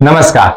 નમસ્કાર.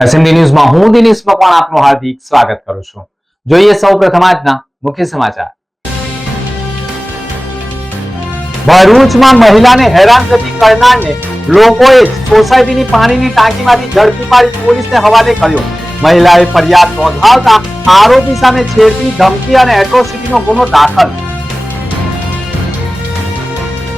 એસએમડી ન્યૂઝમાં હું દિનેશ મકવાણ આપનું હાર્દિક સ્વાગત કરું છું. જોઈએ સૌ પ્રથમ આજના મુખ્ય સમાચાર. ભરૂચમાં મહિલાને હેરાનગતિ કરનારને લોકોએ સોસાયટીની પાણીની ટાંકીમાંથી ઝડપી પાડી પોલીસને હવાલે કર્યો. મહિલાએ ફરિયાદ નોંધાવતા આરોપી સામે છેડતી ધમકી અને એટ્રોસિટીનો ગુનો દાખલ.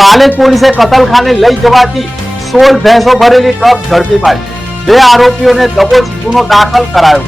પાલેજ પોલીસે કતલખાને લઈ જવાથી સોળ ભેંસો ભરેલી ટ્રક ઝડપી પાડી. બે આરોપીઓને દબોચી ગુનો દાખલ કરાયો.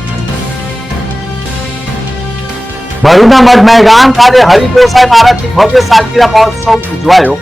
ભરૂચના મઠ મહેગામ ખાતે હરિગોસાઈ મહારાજની ભવ્ય સાલગીરા મહોત્સવ ઉજવાયો.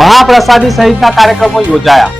મહાપ્રસાદી સહિતના કાર્યક્રમો યોજાયા.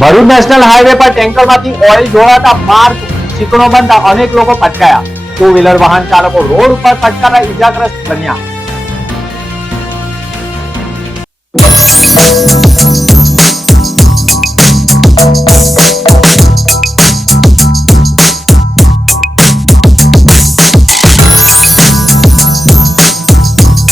ભરૂચ નેશનલ હાઈવે પર ટેન્કરમાંથી ઓઇલ ઢોળાતા માર્ગ ચીકણો બનતા અનેક લોકો પટકાયા ટુ વ્હીલર વાહન ચાલકો રોડ ઉપર પટકાતા ઇજાગ્રસ્ત બન્યા.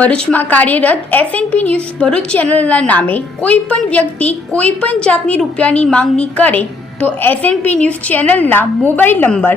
ભરૂચમાં કાર્યરત એસએનપી ન્યૂઝ ભરૂચ ચેનલના નામે કોઈ પણ વ્યક્તિ કોઈ પણ જાતની રૂપિયાની માંગણી કરે તો એસએનપી ન્યૂઝ ચેનલના મોબાઈલ નંબર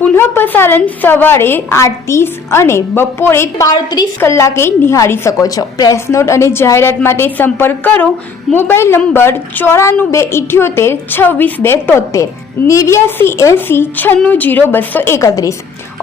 પુનઃ પ્રસારણ સવારે આઠ ત્રીસ અને બપોરે પાંત્રીસ કલાકે નિહાળી શકો છો. પ્રેસ નોટ અને જાહેરાત માટે સંપર્ક કરો. મોબાઈલ નંબર ચોરાણું બે ઇઠ્યોતેર, છવ્વીસ બે તોતેર. નેવ્યાસી એસી છન્નું જીરો બસો એકત્રીસ.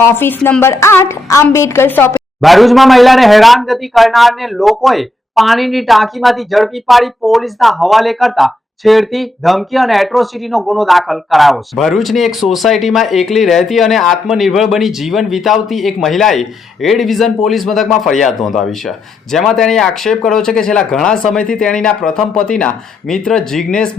ઓફિસ નંબર આઠ, આંબેડકર શોપિંગ ભરૂચમાં મહિલાને હેરાનગતિ કરનારને લોકોએ પાણીની ટાંકીમાંથી ઝડપી પાડી પોલીસના હવાલે કરતા છેડતી ધમકી અને એટ્રોસિટીનો ગુનો દાખલ કરાયો છે. ભરૂચની એક સોસાયટીમાં એકલી રહેતી અને આત્મનિર્ભર બની જીવન વિતાવતી એક મહિલાએ એ ડિવિઝન પોલીસ મથકમાં ફરિયાદ નોંધાવી છે. જેમાં તેણે આક્ષેપ કર્યો છે કે છેલ્લા ઘણા સમયથી તેણીના પ્રથમ પતિના મિત્ર જિગ્નેશ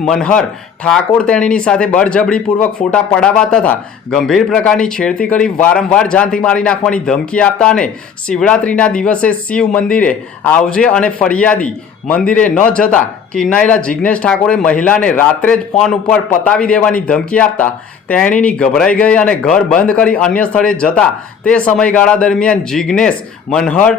મનહર ઠાકોર તેણીની સાથે બળજબરીપૂર્વક ફોટા પડાવવા તથા ગંભીર પ્રકારની છેડતી કરી વારંવાર જાનથી મારી નાખવાની ધમકી આપતા અને શિવરાત્રિના દિવસે શિવ મંદિરે આવજે અને ફરિયાદી મંદિરે ન જતા કિન્નાયેલા જિગ્નેશ ઠાકોરે મહિલાને રાત્રે જ ફોન ઉપર પતાવી દેવાની ધમકી આપતા તેણીની ગભરાઈ ગઈ અને ઘર બંધ કરી અન્ય સ્થળે જતા તે સમયગાળા દરમિયાન જિગ્નેશ, મનહર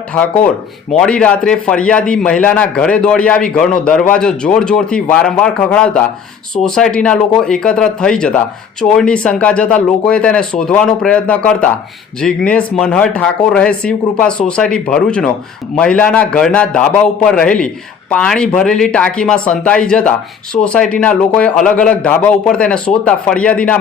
ઠાકોર મોડી રાત્રે ફરિયાદી મહિલાના ઘરે દોડી આવી ઘરનો દરવાજો જોર જોરથી વારંવાર ખખડાવતા સોસાયટીના લોકો એકત્ર થઈ જતા. ચોરની શંકા જતા લોકોએ તેને શોધવાનો પ્રયત્ન કરતા જિગ્નેશ, મનહર ઠાકોર રહે શિવકૃપા સોસાયટી ભરૂચનો. મહિલાના ઘરના ધાબા ઉપર રહેલી પાણી ભરેલી ટાંકીમાં સંતાઈ જતા સોસાયટીના લોકોએ અલગ અલગ ધાબા ઉપર તેને શોધતા ફરિયાદીના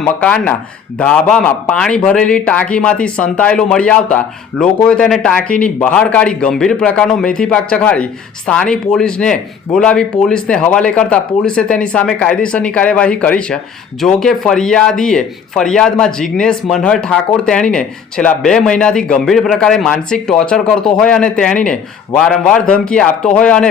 મકાનના ધાબામાં પાણી ભરેલી ટાંકીમાંથી સંતાયેલો મળી આવતા લોકોએ તેને ટાંકીની બહાર કાઢી ગંભીર પ્રકારનો મેથી પાક ચખાડી સ્થાનિક પોલીસને બોલાવી પોલીસને હવાલે કરતા પોલીસે તેની સામે કાયદેસરની કાર્યવાહી કરી છે. જોકે ફરિયાદીએ ફરિયાદમાં જિગ્નેશ મનહર ઠાકોર તેણીને છેલ્લા બે મહિનાથી ગંભીર પ્રકારે માનસિક ટોર્ચર કરતો હોય અને તેણીને વારંવાર ધમકી આપતો હોય અને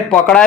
પકડાયો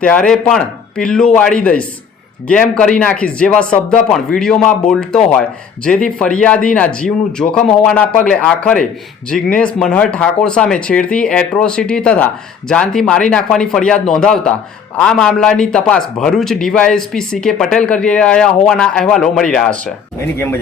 ત્યારે પણ પિલ્લું વાળી દઈશ ગેમ કરી નાખીશ જેવા શબ્દ પણ વિડીયોમાં બોલતો હોય જેથી ફરિયાદીના જીવનું જોખમ હોવાના પગલે આખરે જિજ્ઞેશ મનહર ઠાકોર સામે છેડતી એટ્રોસિટી તથા જાનથી મારી નાખવાની ફરિયાદ નોંધાવતા આ મામલાની તપાસ ભરૂચ ડીવાયએસપી સી કે પટેલ કરી રહ્યા હોવાના અહેવાલો મળી રહ્યા છે એની ગેમ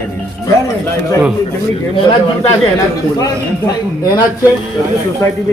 એના જ સોસાયટી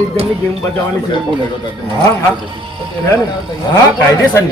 છે હા કાયદેસર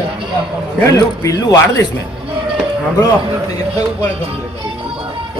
પેલું પેલું વાળ દઈશ મેં. સાંભળો.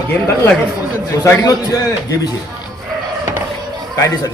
ગેમ કાઢ લાગે? સોસાયટીનો જ જે બી છે. કાયદેસર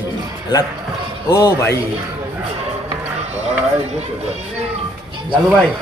ઓ ભાઈ. લાલુભાઈ.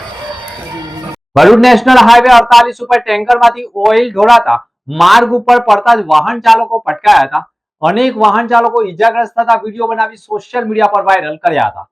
ભરૂચ નેશનલ હાઈવે અડતાલીસ ઉપર ટેન્કરમાંથી ઓઇલ ઢોળાતા માર્ગ ઉપર પડતા જ વાહન ચાલકો પટકાયા હતા. અનેક વાહન ચાલકો ઈજાગ્રસ્ત થતા વીડિયો બનાવી સોશિયલ મીડિયા પર વાયરલ કર્યા હતા.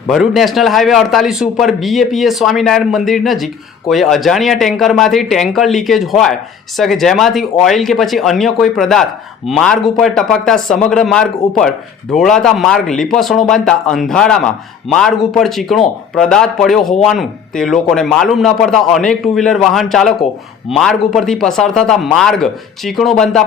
ભરૂચ નેશનલ હાઈવે અડતાલીસ ઉપર બીએપીએ સ્વામિનારાયણ મંદિર નજીક કોઈ અજાણ્યા ટેન્કરમાંથી ટેન્કર લીકેજ હોય શકે જેમાંથી ઓઇલ કે પછી અન્ય કોઈ પદાર્થ માર્ગ ઉપર ટપકતા સમગ્ર માર્ગ ઉપર ઢોળાતા માર્ગ લીપસણો બાંધતા અંધારામાં માર્ગ ઉપર ચીકણો પદાર્થ પડ્યો હોવાનું તે લોકોને માલુમ ન પડતા અનેક ટુ વ્હીલર વાહન ચાલકો માર્ગ ઉપરથી પસાર થતા માર્ગ ચીકણો બનતા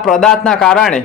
પદાર્થના કારણે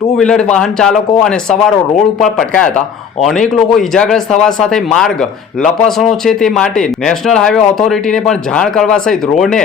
ટુ વ્હીલર વાહન ચાલકો અને સવારો રોડ ઉપર પટકાયા હતા. અનેક લોકો ઈજાગ્રસ્ત થવા સાથે માર્ગ લપસણો છે તે માટે નેશનલ હાઈવે ઓથોરિટીને પણ જાણ કરવા સહિત રોડને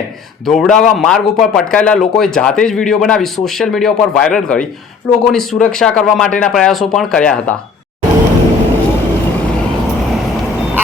ધોવડાવવા માર્ગ ઉપર પટકાયેલા લોકોએ જાતે જ વીડિયો બનાવી સોશિયલ મીડિયા ઉપર વાયરલ કરી લોકોની સુરક્ષા કરવા માટેના પ્રયાસો પણ કર્યા હતા.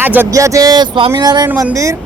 આ જગ્યા છે સ્વામિનારાયણ મંદિર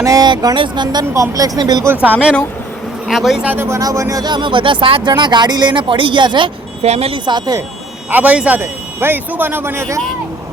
અને ગણેશ નંદન કોમ્પ્લેક્સની બિલકુલ સામેનું. આ ભાઈ સાથે બનાવ બન્યો છે. અમે બધા સાત જણા ગાડી લઈને પડી ગયા છે. ફેમિલી સાથે. આ ભાઈ સાથે. ભાઈ શું બનાવ બન્યો છે?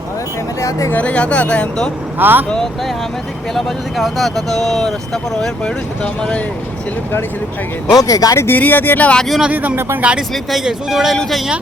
હવે ફેમિલી સાથે ઘરે જતા હતા એમ તો. હા? તો કઈ સામેથી પેલા બાજુથી આવતા હતા તો રસ્તા પર ઓયર પડ્યું છે તો અમારે સ્લીપ ગાડી સ્લીપ થઈ ગઈ ઓકે ગાડી ધીરી હતી એટલે વાગ્યું નથી તમને પણ ગાડી સ્લીપ થઈ ગઈ. શું દોડાયેલું છે અહીંયા?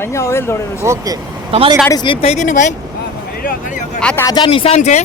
અહીંયા ઓઇલ દોડેલું છે. ઓકે. તમારી ગાડી સ્લીપ થઈ હતી ને ભાઈ? આ તાજા નિશાન છે.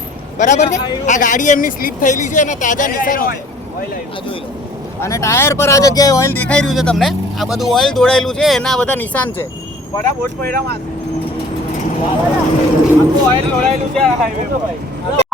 બરાબર છે? આ ગાડી એમની સ્લીપ થયેલી છે અને તાજા નિશાનો આ જોઈ લો. અને ટાયર પર આ જગ્યાએ ઓઇલ દેખાઈ રહ્યું છે તમને. આ બધું ઓઇલ દોડાયેલું છે એના બધા નિશાન છે.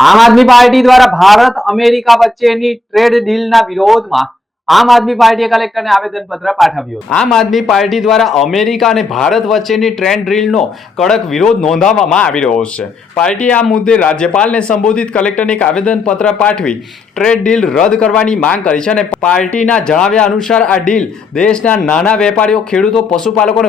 આમ આદમી પાર્ટી દ્વારા ભારત અમેરિકા વચ્ચેની ટ્રેડ ડીલના વિરોધમાં આમ આદમી પાર્ટીએ કલેક્ટરને આવેદન પત્ર પાઠવ્યું આમ આદમી પાર્ટી દ્વારા અમેરિકા અને ભારત વચ્ચેની ટ્રેન્ડ ડ્રીલનો કડક વિરોધ નોંધાવવામાં આવી રહ્યો છે. પાર્ટીએ આ મુદ્દે રાજ્યપાલને સંબોધિત કલેક્ટરને એક આવેદન પત્ર પાઠવી ટ્રેડ ડીલ રદ કરવાની માંગ કરી છે અને પાર્ટીના જણાવ્યા અનુસાર આ ડીલ દેશના નાના વેપારીઓ, ખેડૂતો, પશુપાલકો અને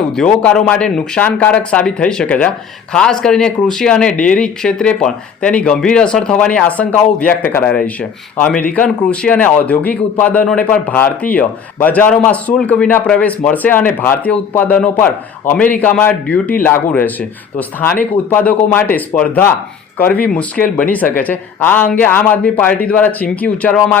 ઉદ્યોગકારો માટે નુકસાનકારક સાબિત થઈ શકે છે. ખાસ કરીને કૃષિ અને ડેરી ક્ષેત્રે પણ તેની ગંભીર અસર થવાની આશંકાઓ વ્યક્ત કરાઈ રહી છે. અમેરિકન કૃષિ અને ઔદ્યોગિક ઉત્પાદનોને પણ ભારતીય બજારોમાં શુલ્ક વિના પ્રવેશ મળશે અને ભારતીય ઉત્પાદનો પર અમેરિકામાં ડ્યુટી લાગુ રહેશે. તો સ્થાનિક ઉત્પાદકો માટે સ્પર્ધા કરવી મુશ્કેલ બની શકે છે. આ અંગે આમ આદમી પાર્ટી દ્વારા ચીમકી ઉચ્ચારવામાં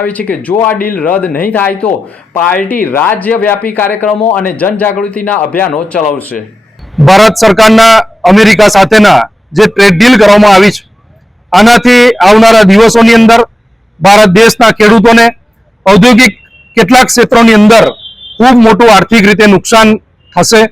આવી છે કે જો આ ડીલ રદ નહીં થાય તો પાર્ટી રાજ્યવ્યાપી કાર્યક્રમો અને જનજાગૃતિના અભિયાનો ચલાવશે. ભારત સરકારના અમેરિકા સાથેના જે ટ્રેડ ડીલ કરવામાં આવી છે, આનાથી આવનારા દિવસોની અંદર ભારત દેશના ખેડૂતોને ઔદ્યોગિક કેટલાક ક્ષેત્રોની અંદર ખૂબ મોટું આર્થિક રીતે નુકસાન થશે.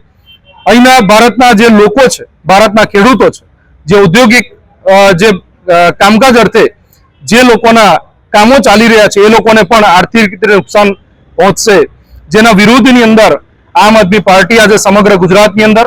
અહીંના ભારતના જે લોકો છે, ભારતના ખેડૂતો છે, જે ઔદ્યોગિક જે કામકાજ અર્થે જે લોકોના કામો ચાલી રહ્યા છે, એ લોકોને પણ આર્થિક રીતે નુકસાન પહોંચશે. જેના વિરોધની અંદર આમ આદમી પાર્ટી આજે સમગ્ર ગુજરાતની અંદર,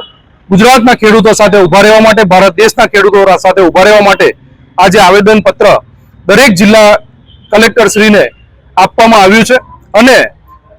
ગુજરાતના ખેડૂતો સાથે ઊભા રહેવા માટે, ભારત દેશના ખેડૂતો સાથે ઊભા રહેવા માટે આજે આવેદનપત્ર દરેક જિલ્લા કલેક્ટર શ્રીને આપવામાં આવ્યું છે. અને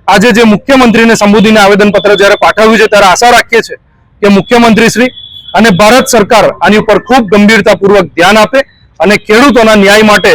આજે જે મુખ્યમંત્રીને સંબોધીને આવેદનપત્ર જ્યારે પાઠવ્યું છે, ત્યારે આશા રાખીએ છીએ કે મુખ્યમંત્રી શ્રી અને ભારત સરકાર આની ઉપર ખૂબ ગંભીરતાપૂર્વક ધ્યાન આપે અને ખેડૂતોના ન્યાય માટે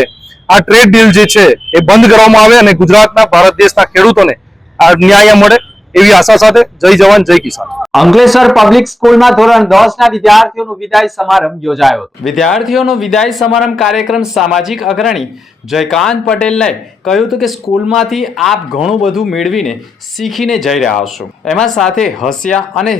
આ ટ્રેડ ડીલ જે છે એ બંધ કરવામાં આવે અને ગુજરાતના, ભારત દેશના ખેડૂતોને આ ન્યાય મળે. એવી આશા સાથે જય જવાન જય કિસાન. અંકલેશ્વર પબ્લિક સ્કૂલમાં ધોરણ દસ ના વિદ્યાર્થીઓનો વિદાય સમારંભ યોજાયો વિદ્યાર્થીઓનો વિદાય સમારંભ કાર્યક્રમ સામાજિક અગ્રણી જયકાંત પટેલને કહ્યું હતું કે સ્કૂલમાંથી આપ ઘણું બધું મેળવીને શીખીને જઈ રહ્યા છો. એમાં સાથે હસ્યા અને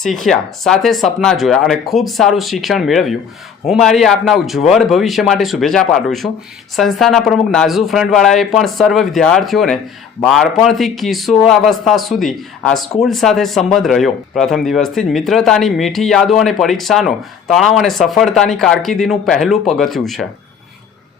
શીખ્યા સાથે સપના જોયા અને ખૂબ સારું શિક્ષણ મેળવ્યું. હું મારી આપના ઉજ્જવળ ભવિષ્ય માટે શુભેચ્છા પાઠવું છું. સંસ્થાના પ્રમુખ નાઝુ ફ્રન્ટવાળાએ પણ સર્વ વિદ્યાર્થીઓને બાળપણથી કિશોરાવસ્થા સુધી આ સ્કૂલ સાથે સંબંધ રહ્યો. પ્રથમ દિવસથી જ મિત્રતાની મીઠી યાદો અને પરીક્ષાનો તણાવ અને સફળતાની કારકિર્દીનું પહેલું પગથિયું છે.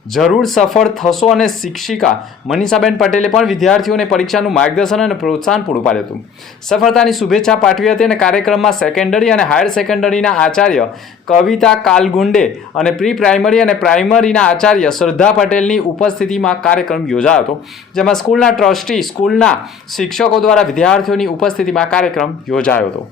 જરૂર સફળ થશો અને શિક્ષિકા મનીષાબેન પટેલે પણ વિદ્યાર્થીઓને પરીક્ષાનું માર્ગદર્શન અને પ્રોત્સાહન પૂરું પાડ્યું હતું સફળતાની શુભેચ્છા પાઠવી હતી અને કાર્યક્રમમાં સેકન્ડરી અને હાયર સેકન્ડરીના આચાર્ય કવિતા કાલગુંડે અને પ્રી પ્રાઇમરી અને પ્રાઇમરીના આચાર્ય શ્રદ્ધા પટેલની ઉપસ્થિતિમાં કાર્યક્રમ યોજાયો હતો જેમાં સ્કૂલના ટ્રસ્ટી સ્કૂલના શિક્ષકો દ્વારા વિદ્યાર્થીઓની ઉપસ્થિતિમાં કાર્યક્રમ યોજાયો હતો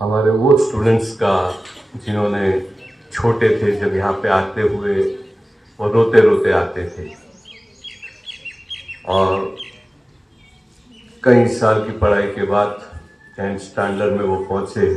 हमारे वो स्टूडेंट्स का जिन्होंने छोटे थे जब यहाँ पे आते हुए वो रोते रोते आते थे। और कई साल की पढ़ाई के बाद टेंथ स्टैंडर्ड में वो पहुँचे।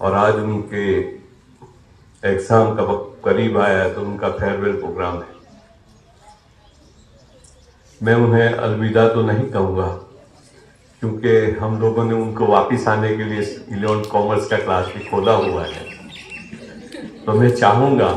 और आज उनके एग्ज़ाम का वक्त करीब आया तो उनका फेयरवेल प्रोग्राम है। मैं उन्हें अलविदा तो नहीं कहूँगा। क्योंकि हम लोगों ने उनको वापस आने के लिए इलेवन कॉमर्स का क्लास भी खोला हुआ है तो मैं चाहूँगा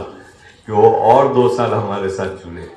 कि वो और दो साल हमारे साथ जुड़े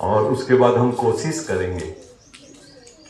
और उसके बाद हम कोशिश करेंगे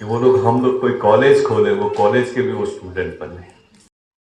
कि वो लोग हम लोग कोई कॉलेज खोले वो कॉलेज के भी वो स्टूडेंट बने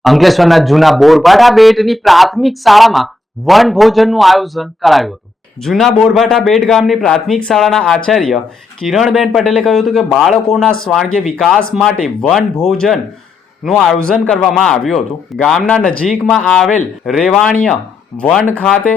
અંકલેશ્વરના જૂના બોરભાટા બેટની પ્રાથમિક શાળામાં વન ભોજનનું આયોજન કરાયું હતું જૂના બોરભાટા બેટ ગામની પ્રાથમિક શાળાના આચાર્ય કિરણબેન પટેલે કહ્યું હતું કે બાળકોના સ્વાંગીય વિકાસ માટે વન ભોજનનું આયોજન કરવામાં આવ્યું હતું. ગામના નજીકમાં આવેલ રેવાણીય વન ખાતે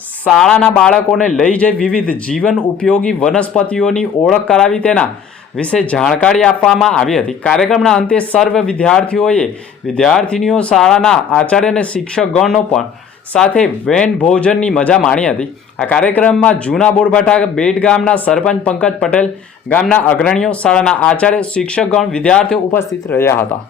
શાળાના બાળકોને લઈ જઈ વિવિધ જીવન ઉપયોગી વનસ્પતિઓની ઓળખ કરાવી તેના વિશે જાણકારી આપવામાં આવી હતી. કાર્યક્રમના અંતે સર્વ વિદ્યાર્થીઓએ વિદ્યાર્થીનીઓ શાળાના આચાર્ય અને શિક્ષકગણનો પણ સાથે વેન ભોજનની મજા માણી હતી. આ કાર્યક્રમમાં જૂના બોરભાઠા બેટ ગામના સરપંચ પંકજ પટેલ, ગામના અગ્રણીઓ, શાળાના આચાર્ય, શિક્ષકગણ, વિદ્યાર્થીઓ ઉપસ્થિત રહ્યા હતા.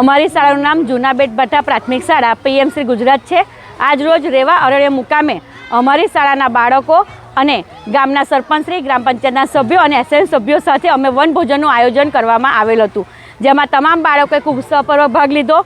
અમારી શાળાનું નામ જૂનાબેટ ભઠ્ઠા પ્રાથમિક શાળા પીએમસી ગુજરાત છે. આજ રોજ રેવા અરણ્ય મુકામે અમારી શાળાના બાળકો અને ગામના સરપંચશ્રી ગ્રામ પંચાયતના સભ્યો અને એસએન સભ્યો સાથે અમે વનભોજનનું આયોજન કરવામાં આવેલ હતું. જેમાં તમામ બાળકોએ ખૂબ ઉત્સાહપૂર્વક ભાગ લીધો.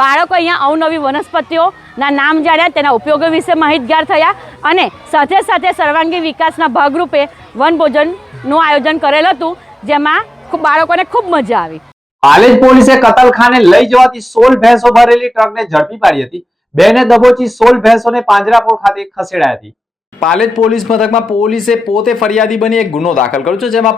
બાળકો અહીંયા અવનવી વનસ્પતિઓના નામ જાણ્યા, તેના ઉપયોગો વિશે માહિતગાર થયા અને સાથે સાથે સર્વાંગી વિકાસના ભાગરૂપે વનભોજનનું આયોજન કરેલ હતું, જેમાં બાળકોને ખૂબ મજા આવી. પાલેજ પોલીસે કતલખાને લઈ જવાથી સોળ ભેંસો ભરેલી ટ્રકને ઝડપી પાડી હતી. બેને દબોચી સોળ ભેંસોને પાંજરાપોળ ખાતે ખસેડાઈ હતી. પાલેજ પોલીસ મથકમાં પોલીસે પોતે ફરિયાદી બની એક ગુનો દાખલ કર્યો છે, જેમાં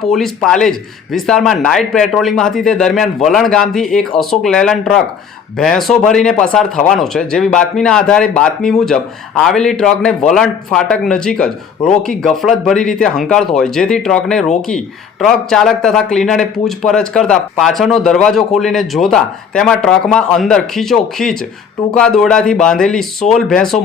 પોલીસ પાલેજ વિસ્તારમાં નાઇટ પેટ્રોલિંગમાં હતી. તે દરમિયાન વલણ ગામથી એક અશોક લેલન ટ્રક ભેંસો ભરીને પસાર થવાનો છે. જેવી બાતમીના આધારે બાતમી મુજબ, આવેલી ટ્રકને વલણ ફાટક નજીક જ રોકી ગફલત ભરી રીતે હંકારતો હોય, જેથી ટ્રકને રોકી ટ્રક ચાલક તથા ક્લીનરે પૂછપરછ કરતા પાછળનો દરવાજો ખોલીને જોતા તેમાં ટ્રકમાં અંદર ખીચો ખીચ ટૂંકા દોરડાથી બાંધેલી સોલ ભેંસો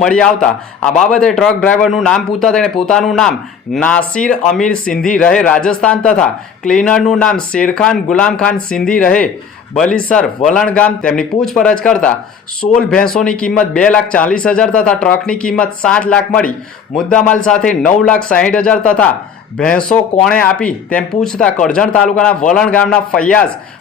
મળી આવતા. આ બાબતે ટ્રક ડ્રાઈવરનું નામ પૂછતા તેણે પોતાનું નામ નાસિર અમીર સિંધી રહે રાજસ્થાન તથા ક્લીનરનું નામ શેરખાન ગુલામખાન સિંધી રહે બલીસર વલણ ગામ તેમની પૂછપરછ કરતા સોળ ભેંસોની કિંમત બે લાખ ચાલીસ હજાર તથા ટ્રકની કિંમત સાત લાખ મળી. મુદ્દામાલ સાથે નવ લાખ સાહીઠ હજાર તથા ભેંસો કોણે આપી તેમ પૂછતા કરજણ તાલુકાના વલણ ગામના ફૈયાઝ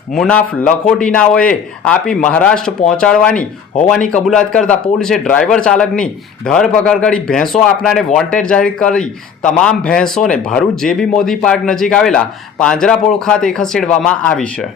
મુનાફ લખોટીનાઓએ આપી મહારાષ્ટ્ર પહોંચાડવાની હોવાની કબૂલાત કરતા પોલીસે ડ્રાઈવર ચાલકની ધરપકડ કરી ભેંસો આપનારને વોન્ટેડ જાહેર કરી તમામ ભેંસોને ભરૂચ જેબી મોદી પાર્ક નજીક આવેલા પાંજરાપોળ ખાતે ખસેડવામાં આવી છે.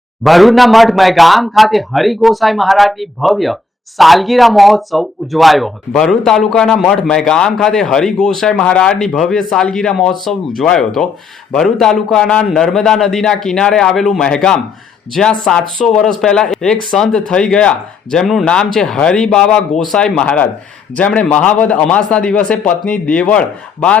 ભરૂચના મઠ મહેગામ ખાતે હરિગોસાઈ મહારાજની ભવ્ય સાલગીરા મહોત્સવ ઉજવાયો હતો. ભરૂચ તાલુકાના મઠ મહેગામ ખાતે હરિગોસાઈ મહારાજની ભવ્ય સાલગીરા મહોત્સવ ઉજવાયો હતો. ભરૂચ તાલુકાના નર્મદા નદીના કિનારે આવેલું મહેગામ જ્યાં સાતસો વર્ષ પહેલાં એક સંત થઈ ગયા, જેમનું નામ છે હરિબાબા ગોસાઈ મહારાજ. જેમણે મહાવદ અમાસના દિવસે પત્ની દેવળ બા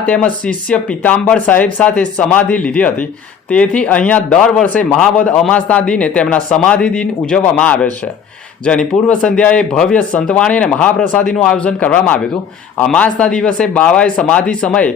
તેમજ શિષ્ય પિતાંબર સાહેબ સાથે સમાધિ લીધી હતી. તેથી અહીંયા દર વર્ષે મહાવદ અમાસના દિને તેમના સમાધિ દિન ઉજવવામાં આવે છે. જેની પૂર્વ સંધ્યાએ ભવ્ય સંતવાણી અને મહાપ્રસાદીનું આયોજન કરવામાં આવ્યું હતું. અમાસના દિવસે બાવાએ સમાધિ સમયે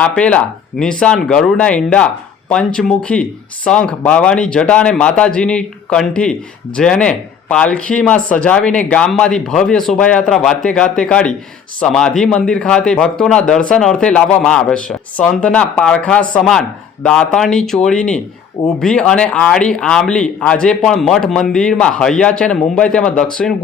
આપેલા નિશાન ગરુડના ઈંડા પંચમુખી, શંખ બાવાની જટા અને માતાજીની કંઠી જેને પાલખીમાં સજાવીને ગામમાંથી ભવ્ય શોભાયાત્રા વાતે ગાતે કાઢી સમાધિ મંદિર ખાતે ભક્તોના દર્શન અર્થે લાવવામાં આવે છે. સંતના પારખા સમાન દાંતણની ચોળીની ઊભી અને આડી આંબલી આજે પણ મઠ મંદિરમાં હૈયા છે અને મુંબઈ તેમજ દક્ષિણ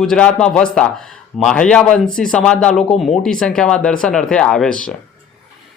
ગુજરાતમાં વસતા માહ્યાવંશી સમાજના લોકો મોટી સંખ્યામાં દર્શન અર્થે આવે છે.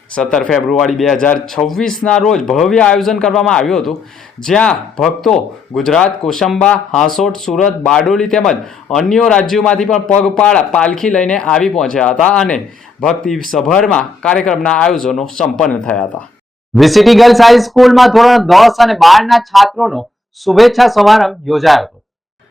સત્તર ફેબ્રુઆરી બે હજાર છવ્વીસના રોજ ભવ્ય આયોજન કરવામાં આવ્યું હતું. જ્યાં ભક્તો ગુજરાત કોશંબા હાંસોટ, સુરત, બારડોલી તેમજ અન્ય રાજ્યોમાંથી પણ પગપાળા પાલખી લઈને આવી પહોંચ્યા હતા અને ભક્તિ સભરમાં કાર્યક્રમના આયોજનો સંપન્ન થયા હતા. વિસિટી ગર્લ્સ હાઈસ્કૂલમાં ધોરણ દસ અને બારના છાત્રોનો શુભેચ્છા સમારંભ યોજાયો હતો.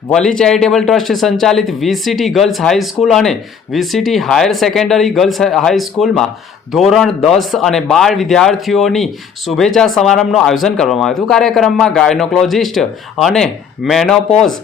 વલી ચેરિટેબલ ટ્રસ્ટ સંચાલિત વીસીટી ગર્લ્સ હાઈસ્કૂલ અને વીસીટી હાયર સેકન્ડરી ગર્લ્સ હાઈસ્કૂલમાં ધોરણ દસ અને બાર વિદ્યાર્થીઓની શુભેચ્છા સમારંભનું આયોજન કરવામાં આવ્યું હતું. કાર્યક્રમમાં ગાયનોકોલોજિસ્ટ અને મેનોપોઝ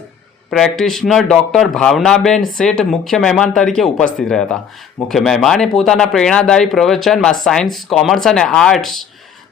પ્રેક્ટિશનર ડૉક્ટર ભાવનાબેન શેઠ મુખ્ય મહેમાન તરીકે ઉપસ્થિત રહ્યા હતા. મુખ્ય મહેમાને પોતાના પ્રેરણાદાયી પ્રવચનમાં સાયન્સ, કોમર્સ અને આર્ટ્સ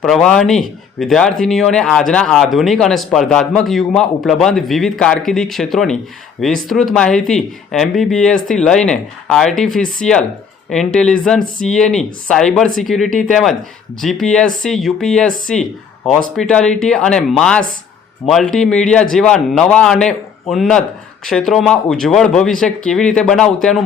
પ્રવાહની વિદ્યાર્થિનીઓને આજના આધુનિક અને સ્પર્ધાત્મક યુગમાં ઉપલબ્ધ વિવિધ કારકિર્દી ક્ષેત્રોની વિસ્તૃત માહિતી એમબીબીએસથી લઈને આર્ટિફિશિયલ ઇન્ટેલિજન્સ સીએની સાયબર સિક્યુરિટી તેમજ જીપીએસસી, યુપીએસસી, હોસ્પિટાલિટી અને માસ મલ્ટીમીડિયા જેવા નવા અને ઉન્નત ક્ષેત્રોમાં ઉજ્જવળ ભવિષ્ય કેવી રીતે બનાવવું તેનું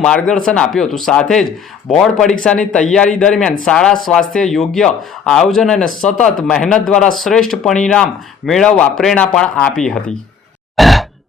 માર્ગદર્શન આપ્યું હતું. સાથે જ બોર્ડ પરીક્ષાની તૈયારી દરમિયાન શાળા સ્વાસ્થ્ય યોગ્ય આયોજન અને સતત મહેનત દ્વારા શ્રેષ્ઠ પરિણામ મેળવવા પ્રેરણા પણ આપી હતી.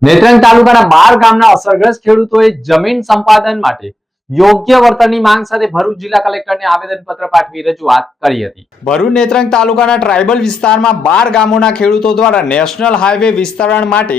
નેત્રંગ તાલુકાના બાર ગામના અસરગ્રસ્ત ખેડૂતોએ જમીન સંપાદન માટે યોગ્ય વળતરની માંગ સાથે ભરૂચ જિલ્લા કલેક્ટરને આવેદનપત્ર પાઠવી રજૂઆત કરી હતી. ભરૂચ નેત્રંગ તાલુકાના ટ્રાયબલ વિસ્તારમાં બાર ગામોના ખેડૂતો દ્વારા નેશનલ હાઈવે વિસ્તરણ માટે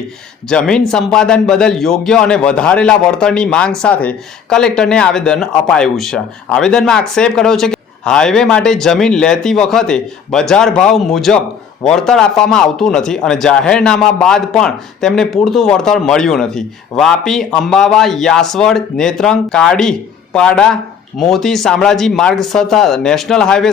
જમીન સંપાદન બદલ યોગ્ય અને વધારેલા વળતરની માંગ સાથે કલેક્ટરને આવેદન અપાયું છે. આવેદનમાં આક્ષેપ કર્યો છે કે હાઈવે માટે જમીન લેતી વખતે બજાર ભાવ મુજબ વળતર આપવામાં આવતું નથી અને જાહેરનામા બાદ પણ તેમને પૂરતું વળતર મળ્યું નથી. વાપી, અંબાવા, યાસવડ, નેત્રંગ, કાડી, પાડા મોતી શામળાજી માર્ગ સત્તા, નેશનલ હાઈવે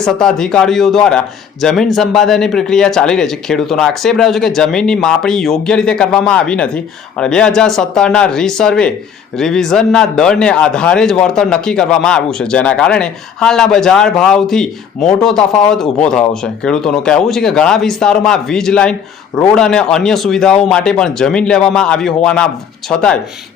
સત્તાધિકારીઓ દ્વારા જમીન સંપાદનની પ્રક્રિયા ચાલી રહી છે. ખેડૂતોનો આક્ષેપ રહ્યો છે કે જમીનની માપણી યોગ્ય રીતે કરવામાં આવી નથી અને બે હજાર સત્તરના રીસર્વે રિવિઝનના દરને આધારે જ વળતર નક્કી કરવામાં આવ્યું છે. જેના કારણે હાલના બજાર ભાવથી મોટો તફાવત ઊભો થયો છે. ખેડૂતોનું કહેવું છે કે ઘણા વિસ્તારોમાં વીજ લાઇન રોડ અને અન્ય સુવિધાઓ માટે પણ જમીન લેવામાં આવી હોવાના છતાંય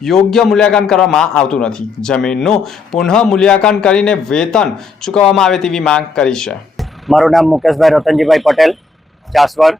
યોગ્ય મૂલ્યાંકન કરવામાં આવતું નથી. જમીનનું પુનઃ મૂલ્યાંકન કરીને વેતન ચૂકવવામાં આવે તેવી માંગ કરી છે. મારું નામ મુકેશભાઈ રતનજીભાઈ પટેલ, ચાસવડ.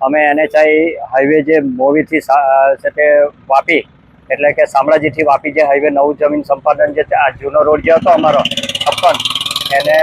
અમે એનએચઆઈ હાઈવે જે મોવીથી તે વાપી, એટલે કે શામળાજીથી વાપી જે હાઈવે નવું જમીન સંપાદન જે આ જૂનો રોડ જે હતો અમારો છપ્પન એને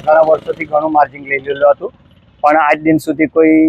ઘણા વર્ષોથી ઘણું માર્જિન લઈ લીધું હતું. પણ આજ દિન સુધી કોઈ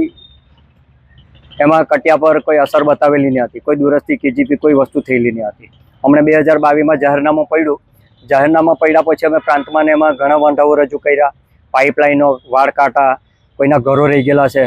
એમાં કટિયા પર કોઈ અસર બતાવેલી નહીં હતી. કોઈ દુરસ્તી કેજીપી કોઈ વસ્તુ થયેલી નહીં હતી. અમને બે હજાર બાવીસમાં જાહેરનામું પડ્યું. જાહેરનામા પડ્યા પછી અમે પ્રાંતમાં એમાં ઘણા વાંધાઓ રજૂ કર્યા. પાઇપલાઇનો વાળ કાંટા, કોઈના ઘરો રહી ગયેલા છે.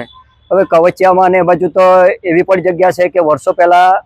હવે કવચિયામાં ને બાજુ તો એવી પણ જગ્યા છે કે વર્ષો પહેલાં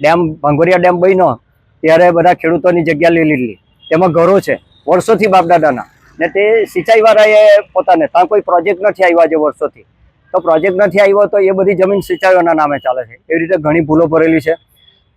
ડેમ, ભંગોરિયા ડેમ બન્યો, ત્યારે બધા ખેડૂતોની જગ્યા લઈ લીધી. તેમાં ઘરો છે, વર્ષોથી બાપદાદાના. ને તે સિંચાઈવાળાએ પોતાને, ત્યાં કોઈ પ્રોજેક્ટ નથી આવ્યા આજે વર્ષોથી. તો પ્રોજેક્ટ નથી આવ્યો તો એ બધી જમીન સિંચાઈઓના નામે ચાલે છે. એવી રીતે ઘણી ભૂલો ભરેલી છે.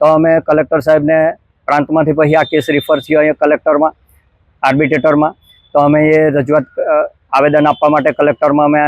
તો અમે કલેક્ટર સાહેબને પ્રાંતમાંથી પછી આ કેસ રિફર થયો અહીંયા કલેક્ટરમાં આર્બિટ્રેટરમાં તો અમે એ રજૂઆત આવેદન આપવા માટે કલેક્ટરમાં અમે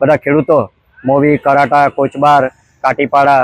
બધા ખેડૂતો, મોવી, કરાટા, કોચબાર, કાટીપાડા,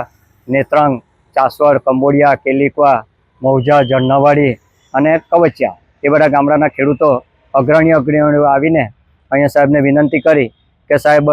નેત્રંગ, ચાસવડ, કંબોડિયા, કેલિકવા, મૌજા જણનાવાડી અને કવચિયા એ બધા ગામડાના ખેડૂતો, અગ્રણી અગ્રણીઓ આવીને અહીંયા સાહેબને વિનંતી કરી કે સાહેબ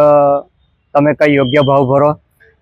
તમે કંઈ યોગ્ય ભાવ ભરો?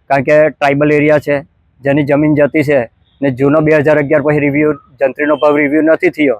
કારણ કે ટ્રાઇબલ એરિયા છે, જેની જમીન જતી છે, ને જૂનો બે હજાર અગિયાર પછી રિવ્યૂ જંત્રીનો ભાવ રિવ્યૂ નથી થયો,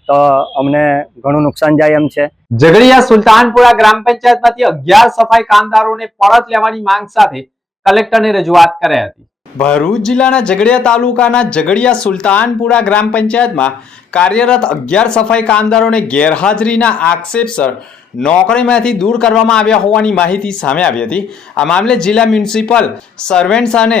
તો અમને ઘણું નુકસાન જાય એમ છે. ઝઘડિયા સુલતાનપુરા ગ્રામ પંચાયતમાંથી અગિયાર સફાઈ કામદારોને પરત લેવાની માંગ સાથે કલેક્ટરને રજૂઆત કરાઈ હતી. ભરૂચ જિલ્લાના ઝઘડિયા તાલુકાના ઝઘડિયા સુલતાનપુરા ગ્રામ પંચાયતમાં કાર્યરત અગિયાર સફાઈ કામદારોને ગેરહાજરીના આક્ષેપસર નોકરીમાંથી દૂર કરવામાં આવ્યા હોવાની માહિતી સામે આવી હતી. આ મામલે જિલ્લા મ્યુનિસિપલ સર્વેન્ટ્સ અને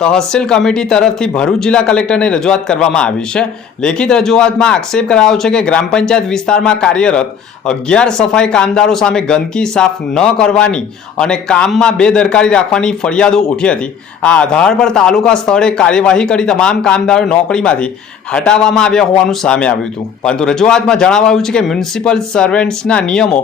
તહસીલ કમિટી તરફથી ભરૂચ જિલ્લા કલેક્ટરને રજૂઆત કરવામાં આવી છે. લેખિત રજૂઆતમાં આક્ષેપ કરાયો છે કે ગ્રામ પંચાયત વિસ્તારમાં કાર્યરત અગિયાર સફાઈ કામદારો સામે ગંદકી સાફ ન કરવાની અને કામમાં બેદરકારી રાખવાની ફરિયાદો ઉઠી હતી. આ આધાર પર તાલુકા સ્તરે કાર્યવાહી કરી તમામ કામદારો નોકરીમાંથી હટાવવામાં આવ્યા હોવાનું સામે આવ્યું હતું. પરંતુ રજૂઆતમાં જણાવાયું છે કે મ્યુનિસિપલ સર્વેન્ટ્સના નિયમો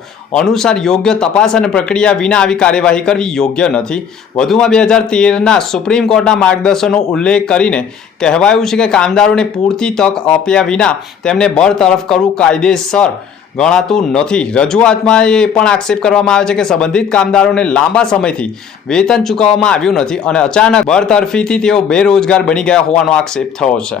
અનુસાર યોગ્ય તપાસ અને પ્રક્રિયા વિના આવી કાર્યવાહી કરવી યોગ્ય નથી. વધુમાં બે હજાર તેરના સુપ્રીમ કોર્ટના માર્ગદર્શનનો ઉલ્લેખ કરીને કહેવાયું છે કે કામદારોને પૂરતી તક આપ્યા વિના તેમને બરતરફ કરવું કાયદેસર ગણાતું નથી. રજૂઆતમાં એ પણ આક્ષેપ કરવામાં આવે છે કે સંબંધિત કામદારોને લાંબા સમયથી વેતન ચૂકવવામાં આવ્યું નથી અને અચાનક બરતરફીથી તેઓ બેરોજગાર બની ગયા હોવાનો આક્ષેપ થયો છે.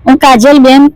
હું કાજલબેન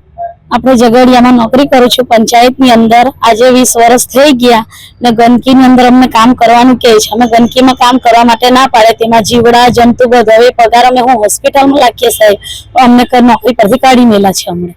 આપણે ઝઘડિયામાં નોકરી કરું છું. પંચાયતની અંદર આજે વીસ વર્ષ થઈ ગયા ને ગંદકીની અંદર અમને કામ કરવાનું કહે છે. અમે ગંદકીમાં કામ કરવા માટે ના પાડે. તેમાં જીવડા જંતુ બધા હવે પગાર અમે હું હોસ્પિટલમાં લાગીએ સાહેબ. તો અમને નોકરી પરથી કાઢી મેલા છે અમને.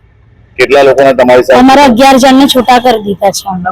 કેટલા લોકોને તમારી સાથે? અમારા અગિયાર જણને છૂટા કરી દીધા છે અમને.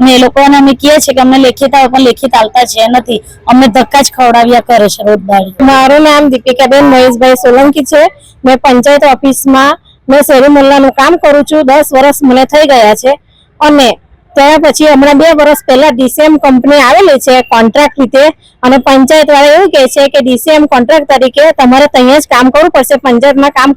ને એ લોકોને અમે કહે છે કે અમને લેખિત આવે પણ લેખિત આવતા છે નથી. અમને ધક્કા જ ખવડાવ્યા કરે છે રોજ દાડી મારું નામ દીપિકાબેન મહેશભાઈ સોલંકી છે. મેં પંચાયત ઓફિસમાં મેં શેરી મોલ્લાનું કામ કરું છું. દસ વર્ષ મને થઈ ગયા છે. અને ત્યાર પછી હમણાં બે વર્ષ પહેલા ડીસીએમ કંપની આવેલી છે કોન્ટ્રાક્ટ રીતે. અને પંચાયત વાળા એવું કહે છે કે ડીસીએમ કોન્ટ્રાક્ટ તરીકે તમારે ત્યાં જ કામ કરવું પડશે. પંચાયતમાં કામ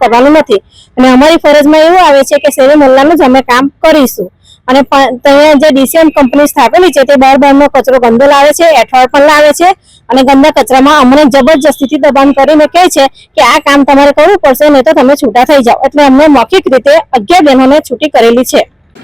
કરવાનું નથી. અને અમારી ફરજમાં એવું આવે છે કે શેરી મોલ્લાનું જ અમે કામ કરીશું. અને ત્યાં જે ડીસીએમ કંપની સ્થાપેલી છે તે બાર બારનો કચરો ગંદો લાવે છે, એઠવાડ પણ લાવે છે અને ગંદા કચરામાં અમને જબરજસ્તીથી દબાણ કરીને કહે છે કે આ કામ તમારે કરવું પડશે, નહીં તો તમે છૂટા થઈ જાઓ. એટલે અમને મૌખિક રીતે અગિયાર બહેનોને છૂટી કરેલી છે.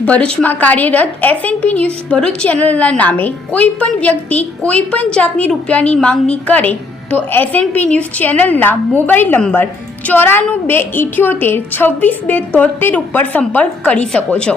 ભરૂચમાં કાર્યરત એસએનપી ન્યૂઝ ભરૂચ ચેનલના નામે કોઈ પણ વ્યક્તિ કોઈ પણ જાતની રૂપિયાની માંગણી કરે તો એસએનપી ન્યૂઝ ચેનલના મોબાઈલ નંબર ચોરાણું બે ઇઠ્યોતેર છવ્વીસ બે તોતેર ઉપર સંપર્ક કરી શકો છો.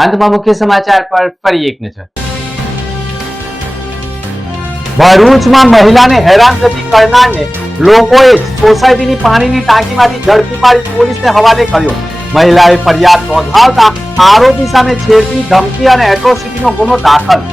અંતમાં મુખ્ય સમાચાર પર ફરી એક નજર. ભરૂચમાં મહિલાને હેરાનગતિ કરનારને લોકોએ સોસાયટીની પાણીની ટાંકીમાંથી ઝડપી પાડી પોલીસને હવાલે કર્યો. મહિલાએ ફરિયાદ નોંધાવતા આરોપી સામે છેડતી ધમકી અને એટ્રોસિટીનો ગુનો દાખલ.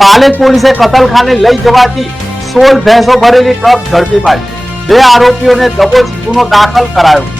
પાલેજ પોલીસે કતલખાને લઈ જવાથી સોળ ભેંસો ભરેલી ટ્રક ઝડપી પાડી. બે આરોપીઓને દબોચી ગુનો દાખલ કરાયો.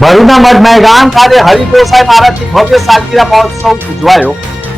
ભરૂચના મઢ મેગામ ખાતે હરિગોસાઈ મહારાજની ભવ્ય સાલગીરા મહોત્સવ ઉજવાયો.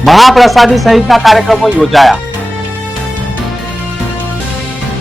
મહાપ્રસાદી સહિતના કાર્યક્રમો યોજાયા.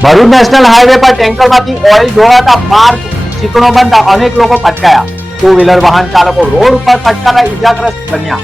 ભરૂચ નેશનલ હાઈવે પર ટેન્કરમાંથી ઓઇલ ઢોળાતા માર્ગ ચીકણો બનતા અનેક લોકો પટકાયા. ટુ વ્હીલર વાહન ચાલકો રોડ ઉપર પટકાતા ઇજાગ્રસ્ત બન્યા.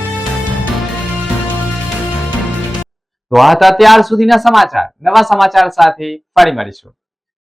તો આ હતા ત્યાર સુધીના સમાચાર. નવા સમાચાર સાથે ફરી મળીશું.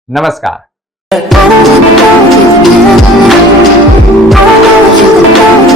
નમસ્કાર. I know you can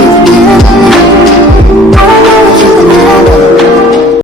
I know you can never